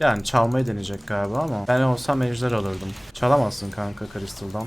Yani çalmayı deneyecek galiba ama ben olsam ejder alırdım. Çalamazsın kanka Crystal'dan.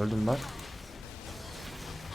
Öldüm bak.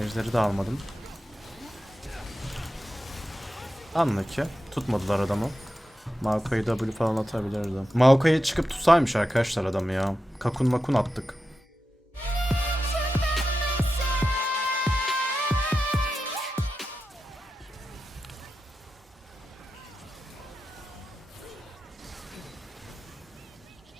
Ejderi de almadım. Anla ki tutmadılar adamı. Maokai'yi W falan atabilirdi. Maokai çıkıp tutsaymış arkadaşlar adamı ya. Kakun makun attık.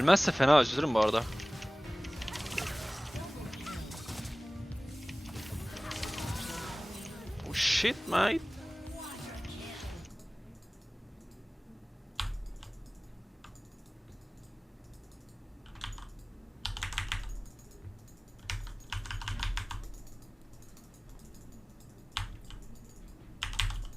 Ölmezse fena üzülürüm bu arada. Oh shit mate.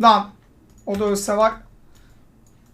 Lan. O da ölse var.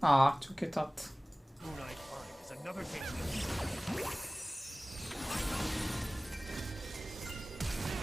Aa çok kötü attı.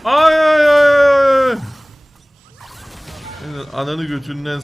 Ay ay ay. Senin ananı götünden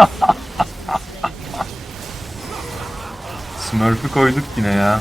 Smurf'ü koyduk yine ya.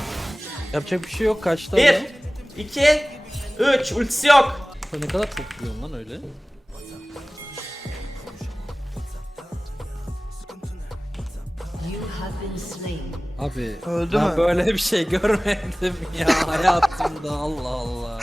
Yapacak bir şey yok kaçtı 1 adam. 2 3 ultisi yok. Ne kadar çok vuruyorsun lan öyle. Abi Öldü ben mü? böyle bir şey görmedim ya hayatımda Allah Allah.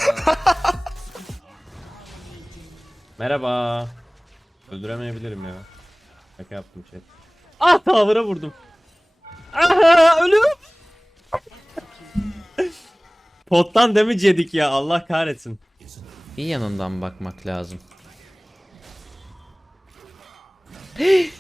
Merhaba. Öldüremeyebilirim ya. Şaka yaptım şey. Ah tavıra vurdum. Aha ölüyorum. Pottan damage yedik ya Allah kahretsin. İyi yanından bakmak lazım.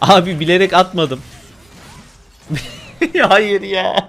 Abi bilerek atmadım. Hayır ya.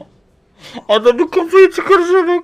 Adamın kafayı çıkarışa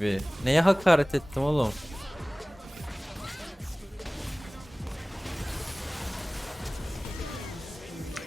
Ve neye hakaret ettim oğlum?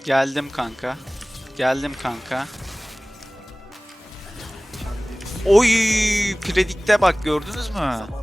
Geldim kanka. Geldim kanka. Oy, predikte bak gördünüz mü?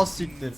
Az siktir.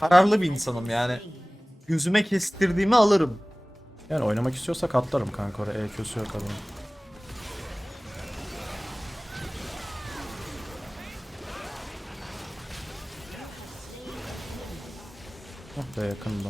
Kararlı bir insanım yani. Yüzüme kestirdiğimi alırım. Yani oynamak istiyorsak atlarım kanka oraya. EQ'su yok adamın. Oh be yakında.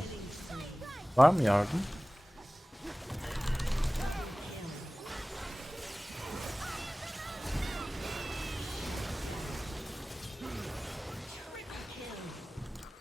Var mı yardım?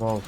Wow.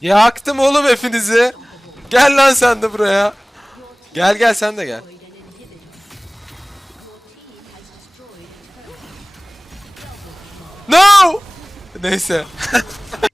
Yaktım oğlum hepinizi. Gel lan sen de buraya. Gel gel sen de gel. No! Neyse.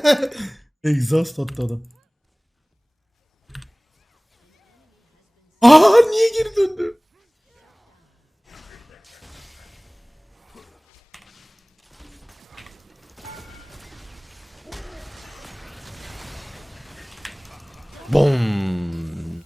Exhaust attı adam. Aa niye geri döndü? Bom.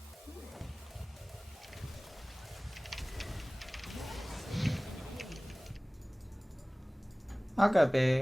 Aga be.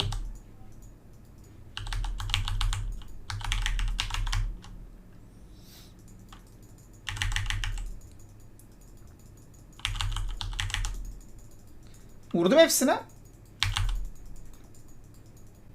Vurdum hepsine.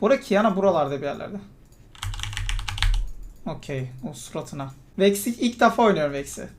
Bura Kiana buralarda bir yerlerde. Okey. O suratına. Vex'i ilk defa oynuyorum Vex'i.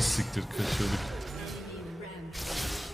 Ha siktir kaçıyorduk.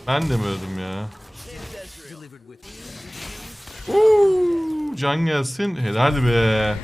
Ben de mi öldüm ya? Uuu, can gelsin. Helal be.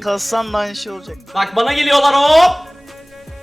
Kalsan da aynı şey olacak. Bak bana geliyorlar hop.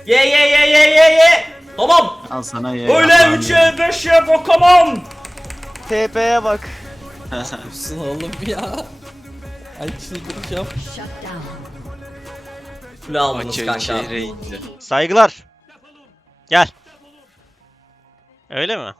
Ye ye ye ye ye ye. Tamam. Al sana ye. Öyle 3'e 5'e bakamam. TP'ye bak. Sus oğlum ya. Ay çıldıracağım. Down. Kule aldınız Okey kanka. şehre indi. Saygılar. Gel. Öyle mi?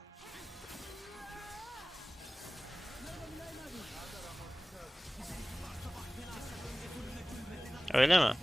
Öyle mi?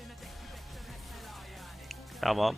Tamam.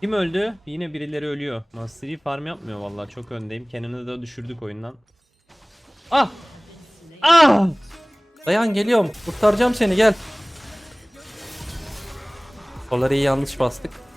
Kim öldü? Yine birileri ölüyor. Mastery farm yapmıyor vallahi çok öndeyim. Kenan'ı da düşürdük oyundan. Ah! Ah! Dayan geliyorum. Kurtaracağım seni gel. Polary'i yanlış bastık.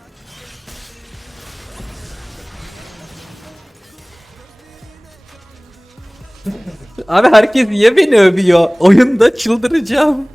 Abi herkes niye beni övüyor? Oyunda çıldıracağım.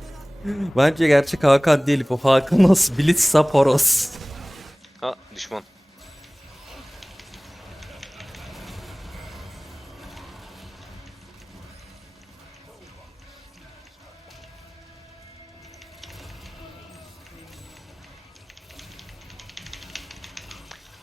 Bence gerçek Hakan değil bu. Hakanos Blitzaporos. Ha düşman.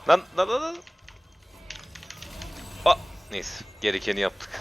Lan lan lan. Aa, neyse gerekeni yaptık.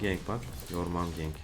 Gank bak. Yorman gank.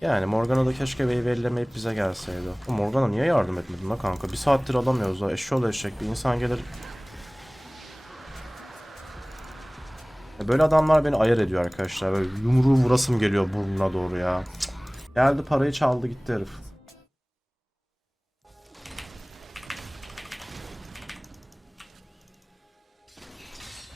Yani Morgana da keşke wave ellemeyip bize gelseydi. Morgana niye yardım etmedin la kanka? Bir saattir alamıyoruz la. Eşşoğlu eşek bir insan gelir. Böyle adamlar beni ayar ediyor arkadaşlar. Böyle yumruğu vurasım geliyor burnuna doğru ya. Geldi parayı çaldı gitti herif.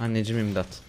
Anneciğim imdat.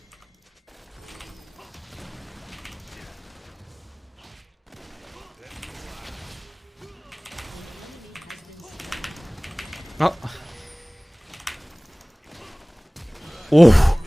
Of.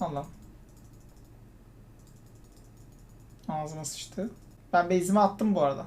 Allah. Ağzıma sıçtı. Ben base'imi attım bu arada.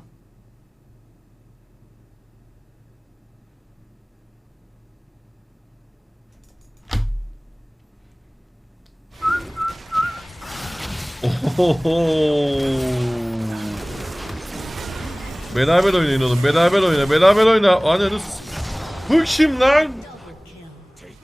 Beraber oynayın oğlum. Beraber oyna. Beraber oyna. Ananı Bu kim lan?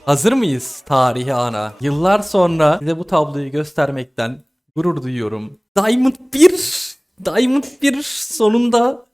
Hazır mıyız tarihi ana? Yıllar sonra size bu tabloyu göstermekten gurur duyuyorum. Diamond 1! Diamond 1 sonunda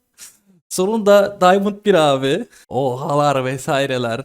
sonunda Diamond 1 abi. Ohalar vesaireler.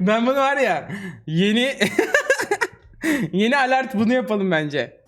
ben bunu var ya yeni yeni alert bunu yapalım bence.